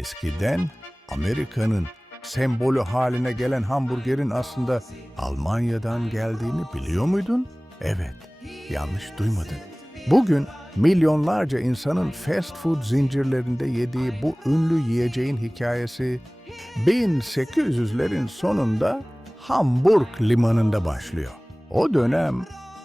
Eskiden Amerika'nın sembolü haline gelen hamburgerin aslında Almanya'dan geldiğini biliyor muydun? Evet, yanlış duymadın. Bugün milyonlarca insanın fast food zincirlerinde yediği bu ünlü yiyeceğin hikayesi 1800'lerin sonunda Hamburg limanında başlıyor. O dönem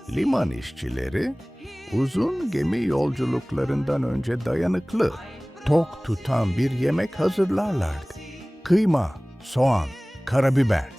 liman işçileri uzun gemi yolculuklarından önce dayanıklı, tok tutan bir yemek hazırlarlardı. Kıyma, soğan, karabiber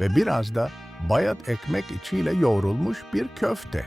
ve biraz da bayat ekmek içiyle yoğrulmuş bir köfte.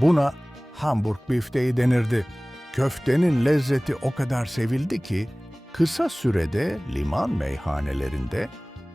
Buna Hamburg bifteği denirdi. Köftenin lezzeti o kadar sevildi ki kısa sürede liman meyhanelerinde,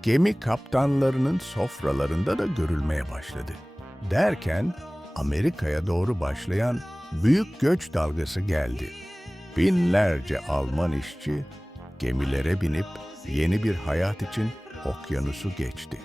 gemi kaptanlarının sofralarında da görülmeye başladı. Derken Amerika'ya doğru başlayan büyük göç dalgası geldi. Binlerce Alman işçi gemilere binip yeni bir hayat için okyanusu geçti.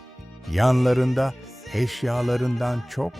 Yanlarında eşyalarından çok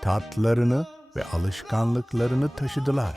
tatlarını ve alışkanlıklarını taşıdılar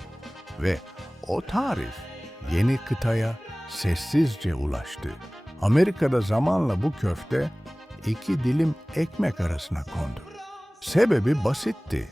ve o tarif yeni kıtaya sessizce ulaştı. Amerika'da zamanla bu köfte iki dilim ekmek arasına kondu. Sebebi basitti.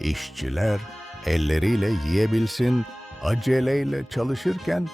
İşçiler elleriyle yiyebilsin, aceleyle çalışırken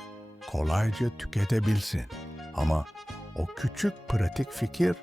kolayca tüketebilsin. Ama o küçük pratik fikir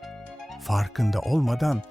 farkında olmadan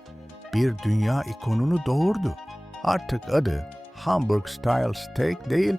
bir dünya ikonunu doğurdu. Artık adı Hamburg Style Steak değil,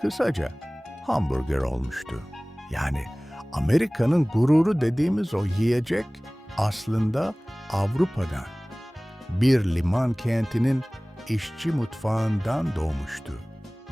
kısaca hamburger olmuştu. Yani Amerika'nın gururu dediğimiz o yiyecek aslında Avrupa'dan, bir liman kentinin işçi mutfağından doğmuştu.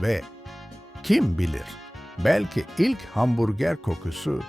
Ve kim bilir, belki ilk hamburger kokusu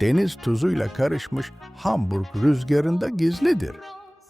deniz tuzuyla karışmış Hamburg rüzgarında gizlidir.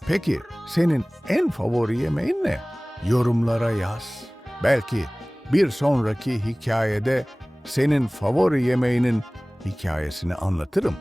Peki senin en favori yemeğin ne? Yorumlara yaz. Belki bir sonraki hikayede senin favori yemeğinin hikayesini anlatırım.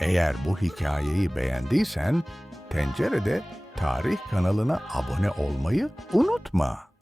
Eğer bu hikayeyi beğendiysen Tencere'de Tarih kanalına abone olmayı unutma.